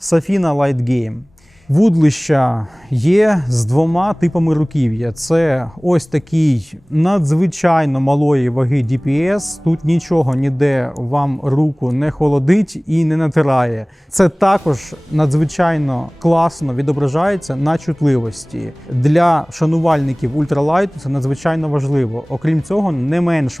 Safina Light Game. Вудлища є з двома типами руків'я. Це ось такий надзвичайно малої ваги DPS. Тут нічого ніде вам руку не холодить і не натирає. Це також надзвичайно класно відображається на чутливості. Для шанувальників ультралайту це надзвичайно важливо. Окрім цього, не менш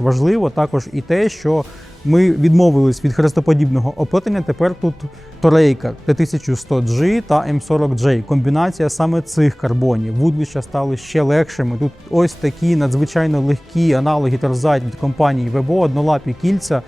важливо також і те, що ми відмовились від хрестоподібного оплетення. Тепер тут Торейка Т1100G та М40J. Комбінація саме цих карбонів. Вудлища стали ще легшими. Тут ось такі надзвичайно легкі аналоги Торзайт від компанії Вебо, однолапі кільця.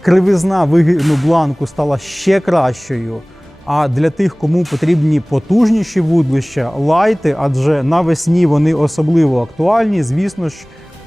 Кривизна вигину бланку стала ще кращою. А для тих, кому потрібні потужніші вудлища, лайти, адже навесні вони особливо актуальні. Звісно ж,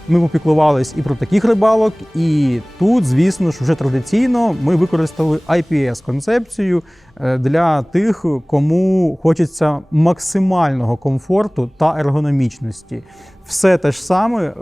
ми попіклувались і про таких рибалок, і тут, звісно ж, вже традиційно ми використали IPS-концепцію е, для тих, кому хочеться максимального комфорту та ергономічності. Все те ж саме. Е,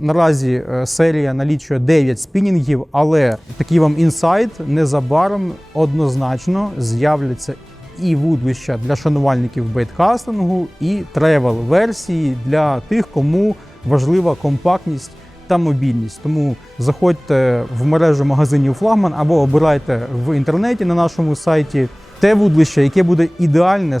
Наразі е, серія налічує 9 спінінгів, але такий вам інсайт незабаром однозначно з'являться і вудлища для шанувальників бейткастингу, і тревел версії для тих, кому важлива компактність та мобільність. Тому заходьте в мережу магазинів флагман або обирайте в інтернеті на нашому сайті те вудлище, яке буде ідеальне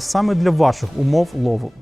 саме для ваших умов лову.